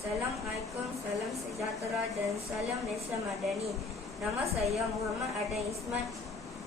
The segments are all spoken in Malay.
Assalamualaikum, salam sejahtera dan salam Malaysia Madani. Nama saya Muhammad Adan Ismat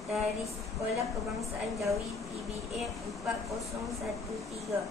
dari Sekolah Kebangsaan Jawi PBA 4013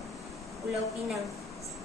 Pulau Pinang.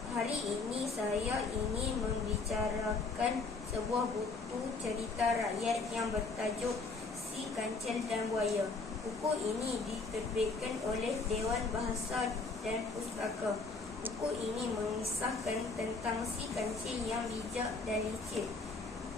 Hari ini saya ingin membicarakan sebuah buku cerita rakyat yang bertajuk Si Kancil dan Buaya. Buku ini diterbitkan oleh Dewan Bahasa dan Pustaka. Buku ini mengisahkan tentang si kancil yang bijak dan licik.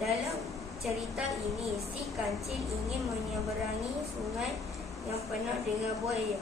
Dalam cerita ini, si kancil ingin menyeberangi sungai yang penuh dengan buaya.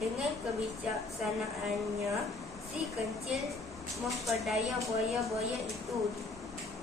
Dengan kebijaksanaannya, si kancil memperdaya buaya-buaya itu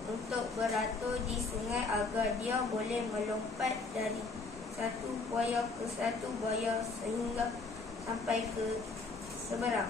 untuk beratur di sungai agar dia boleh melompat dari satu buaya ke satu buaya sehingga sampai ke seberang.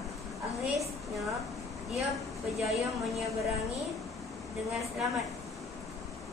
Dia berjaya menyeberangi dengan selamat.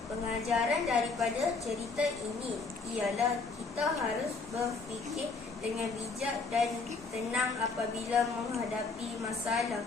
Pengajaran daripada cerita ini ialah kita harus berfikir dengan bijak dan tenang apabila menghadapi masalah.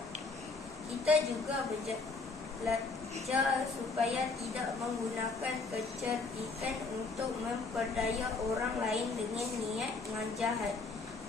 Kita juga belajar supaya tidak menggunakan kecerdikan untuk memperdaya orang lain dengan niat yang jahat.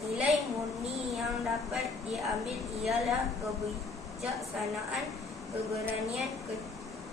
Nilai murni yang dapat diambil ialah kebijaksanaan, keberanian, ke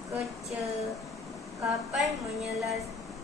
kecekapan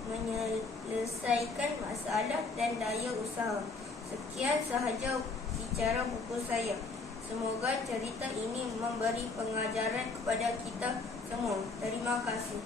menyelesaikan masalah dan daya usaha. Sekian sahaja bicara buku saya. Semoga cerita ini memberi pengajaran kepada kita semua. Terima kasih.